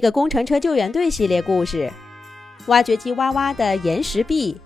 一个工程车救援队系列故事，《挖掘机哇哇的岩石壁》，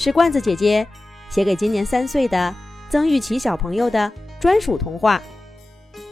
是罐子姐姐写给今年三岁的曾玉琪小朋友的专属童话。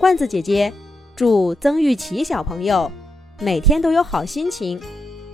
罐子姐姐祝曾玉琪小朋友每天都有好心情，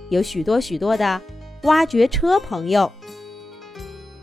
有许多许多的挖掘车朋友。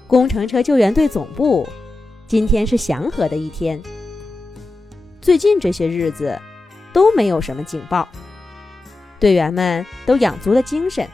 工程车救援队总部今天是祥和的一天。最近这些日子都没有什么警报。队员们都养足了精神，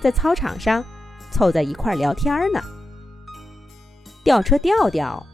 在操场上凑在一块聊天呢。吊车吊吊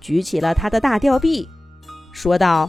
举起了他的大吊臂，说道：“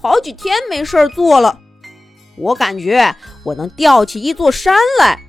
好几天没事儿做了，我感觉我能吊起一座山来。”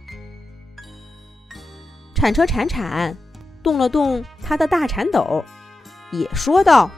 铲车铲铲动了动他的大铲斗，也说道：“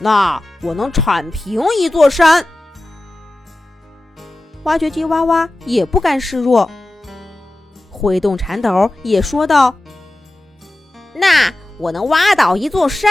那我能铲平一座山。”挖掘机哇哇也不甘示弱，挥动铲斗也说道：“那我能挖倒一座山。”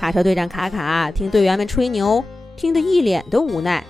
卡车队长卡卡听队员们吹牛，听得一脸的无奈，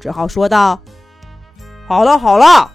只好说道：“好了好了，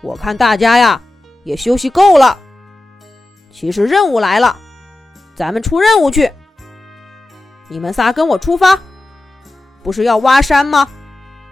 我看大家呀也休息够了。其实任务来了，咱们出任务去。你们仨跟我出发。”不是要挖山吗？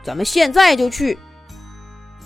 咱们现在就去。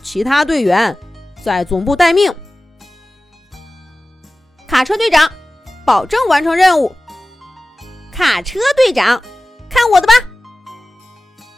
其他队员在总部待命。卡车队长，保证完成任务。卡车队长，看我的吧。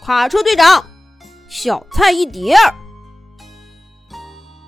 卡车队长，小菜一碟儿。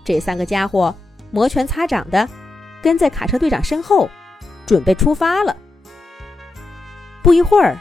这三个家伙摩拳擦掌的跟在卡车队长身后，准备出发了。不一会儿。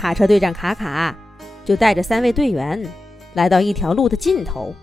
卡车队长卡卡就带着三位队员来到一条路的尽头。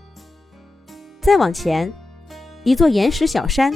再往前，一座岩石小山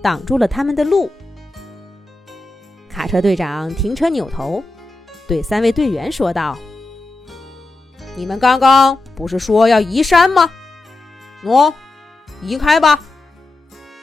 挡住了他们的路。卡车队长停车扭头，对三位队员说道：“你们刚刚不是说要移山吗？喏，移开吧。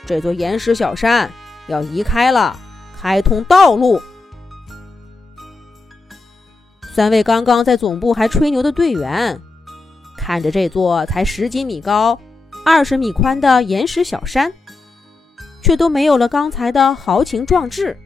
这座岩石小山要移开了，开通道路。”三位刚刚在总部还吹牛的队员，看着这座才十几米高、二十米宽的岩石小山，却都没有了刚才的豪情壮志。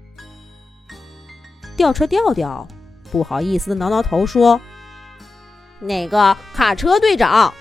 吊车吊吊不好意思的挠挠头说：“那个卡车队长，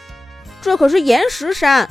这可是岩石山，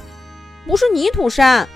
不是泥土山，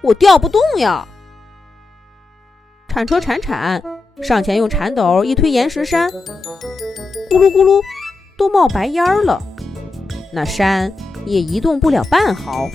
我吊不动呀。”铲车铲铲上前用铲斗一推岩石山。咕噜咕噜，都冒白烟了，那山也移动不了半毫。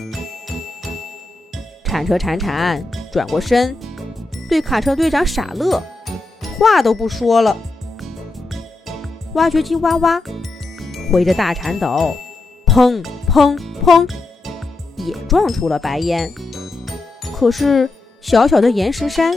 铲车铲铲转过身，对卡车队长傻乐，话都不说了。挖掘机哇哇，挥着大铲斗，砰砰砰，也撞出了白烟。可是小小的岩石山，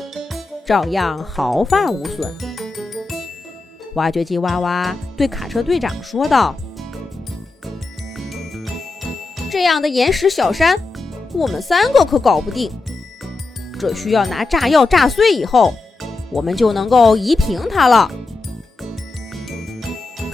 照样毫发无损。挖掘机哇哇对卡车队长说道：“这样的岩石小山，我们三个可搞不定。这需要拿炸药炸碎以后，我们就能够移平它了。”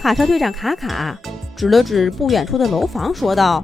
卡车队长卡卡指了指不远处的楼房，说道：“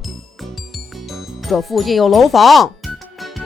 这附近有楼房，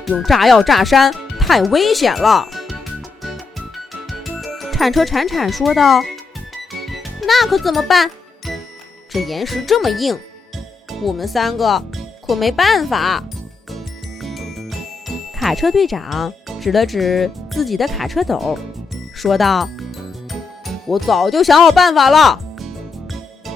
用炸药炸山太危险了。”铲车铲铲说道。那可怎么办？这岩石这么硬，我们三个可没办法。卡车队长指了指自己的卡车斗，说道：“我早就想好办法了。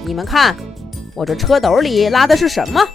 你们看，我这车斗里拉的是什么？”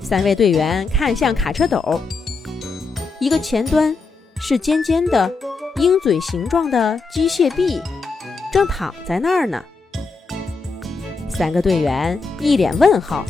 三位队员看向卡车斗，一个前端是尖尖的鹰嘴形状的机械臂。正躺在那儿呢。三个队员一脸问号。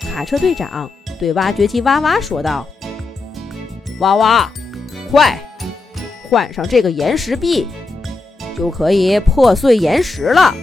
卡车队长对挖掘机哇哇说道：“哇哇，快，换上这个岩石臂，就可以破碎岩石了。”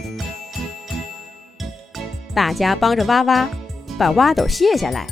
大家帮着哇哇把挖斗卸下来，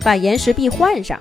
把岩石臂换上。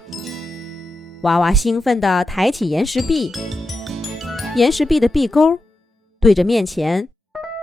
哇哇兴奋地抬起岩石臂，岩石臂的臂钩。对着面前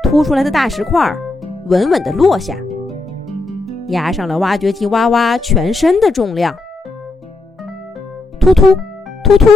凸出来的大石块稳稳地落下，压上了挖掘机哇哇全身的重量。突突突突，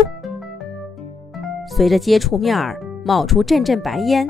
随着接触面冒出阵阵白烟，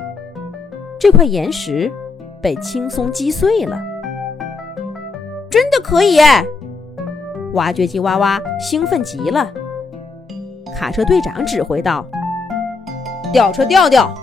这块岩石被轻松击碎了。真的可以！挖掘机哇哇兴奋极了。卡车队长指挥道：“吊车吊吊，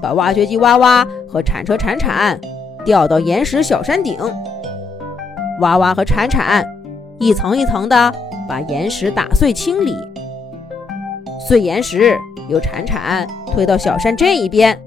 把挖掘机挖挖和铲车铲铲吊到岩石小山顶。挖挖和铲铲一层一层的把岩石打碎清理。碎岩石由铲铲推到小山这一边。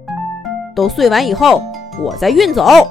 都碎完以后，我再运走。”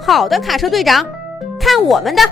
好的，卡车队长，看我们的！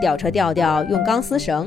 吊车吊吊用钢丝绳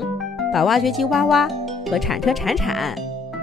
把挖掘机挖挖和铲车铲铲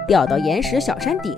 吊到岩石小山顶，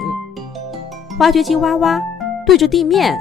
挖掘机挖挖对着地面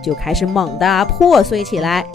就开始猛地破碎起来。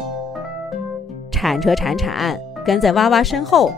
铲车铲铲跟在挖挖身后，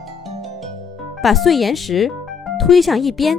把碎岩石推向一边。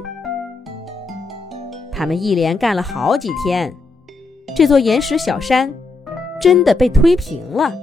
他们一连干了好几天，这座岩石小山。真的被推平了，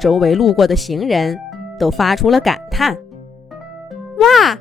周围路过的行人都发出了感叹：“哇，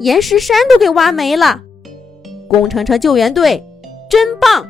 岩石山都给挖没了！工程车救援队真棒！”